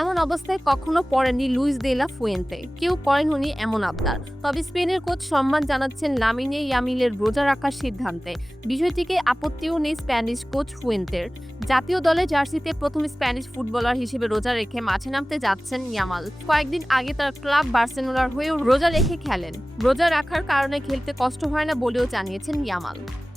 এমন অবস্থায় কখনো পড়েননি লুইস দেলা ফুয়েন্তে। কেউ করেন উনি এমন আবদার। তবে স্পেনের কোচ সম্মান জানাচ্ছেন লামিনে ইয়ামিলের রোজা রাখার সিদ্ধান্তে। বিষয়টিকে আপত্তিও নেই স্প্যানিশ কোচ ফুয়েন্তের। জাতীয় দলে জার্সিতে প্রথম স্প্যানিশ ফুটবলার হিসেবে রোজা রেখে মাঠে নামতে যাচ্ছেন ইয়ামাল। কয়েকদিন আগে তার ক্লাব বার্সেলোনার হয়েও রোজা রেখে খেলেন। রোজা রাখার কারণে খেলতে কষ্ট হয় না বলেও জানিয়েছেন ইয়ামাল।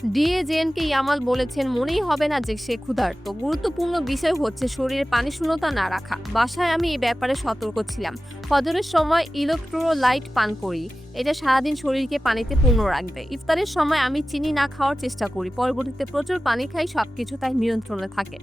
ডিএজেএনকে ইয়ামাল বলেছেন, মনেই হবে না যে সে ক্ষুধার্ত। গুরুত্বপূর্ণ বিষয় হচ্ছে শরীরে পানি শূন্যতা না রাখা। বাসায় আমি এই ব্যাপারে সতর্ক ছিলাম। ফজরের সময় ইলেকট্রোলাইট পান করি। এটা সারাদিন শরীরকে পানিতে পূর্ণ রাখবে। ইফতারের সময় আমি চিনি না খাওয়ার চেষ্টা করি। পরবর্তীতে প্রচুর পানি খাই, সবকিছু তাই নিয়ন্ত্রণে থাকে।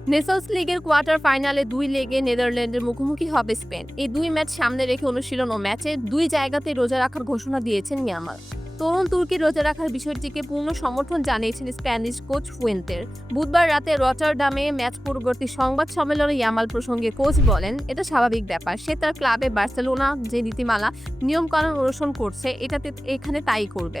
নেশনস লিগের কোয়ার্টার ফাইনালে দুই লেগে নেদারল্যান্ডের মুখোমুখি হবে স্পেন। এই দুই ম্যাচ সামনে রেখে অনুশীলন ও ম্যাচে দুই জায়গাতে রোজা রাখার ঘোষণা দিয়েছেন মিয়ানমার। তরুণ তুর্কি রোজা রাখার বিষয়টিকে পূর্ণ সমর্থন জানিয়েছেন স্প্যানিশ কোচ ফুয়েন্তের। বুধবার রাতে রটারডামে ম্যাচ পূর্ববর্তী সংবাদ সম্মেলনে ইয়ামাল প্রসঙ্গে কোচ বলেন, এটা স্বাভাবিক ব্যাপার। সে তার ক্লাবে বার্সেলোনা যে নীতিমালা, নিয়মকানুন অনুসরণ করছে, এটাতে এখানে তাই করবে।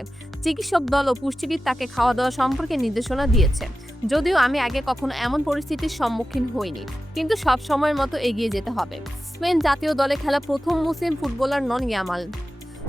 চিকিৎসক দল ও পুষ্টিবিদ তাকে খাওয়া দাওয়া সম্পর্কে নির্দেশনা দিয়েছে। যদিও আমি আগে কখনো এমন পরিস্থিতির সম্মুখীন হইনি, কিন্তু সব সময়ের মতো এগিয়ে যেতে হবে। স্পেন জাতীয় দলে খেলা প্রথম মুসলিম ফুটবলার নন ইয়ামাল।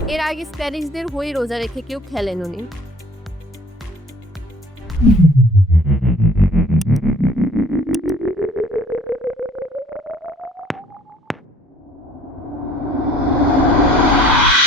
এর আগে স্প্যানিশদের হয়ে রোজা রেখে কেউ খেলেন উনি